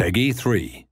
Peggy 3.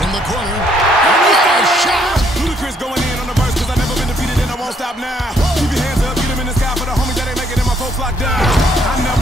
From the corner. And Oh, say, shot! Ludacris going in on the verse, cause I never been defeated and I won't stop now. Keep your hands up, get them in the sky for the homies that ain't making it, my folks locked down. I never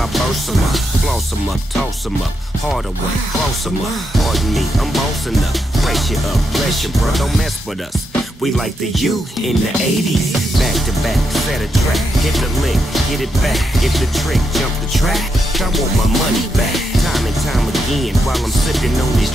I burst 'em up. Floss 'em up, toss 'em up. Harder way, close 'em up. Pardon me, I'm bossing up. Brace you up, bless you, bro. Don't mess with us. We like the U in the 80s. Back to back, set a track. Hit the lick, get it back. Get the trick, jump the track. I want my money back. Time and time again while I'm sipping on this.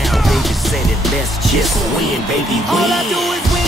Al Davis said it best. Just win, baby, win. All I do is win, win,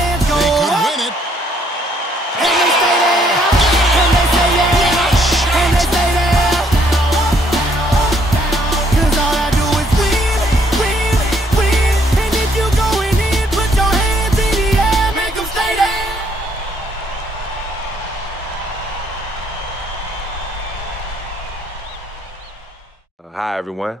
Uh, Hi, everyone.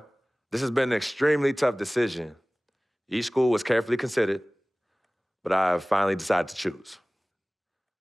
This has been an extremely tough decision. Each school was carefully considered, but I have finally decided to choose.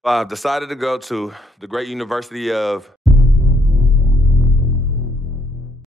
I've decided to go to the great University of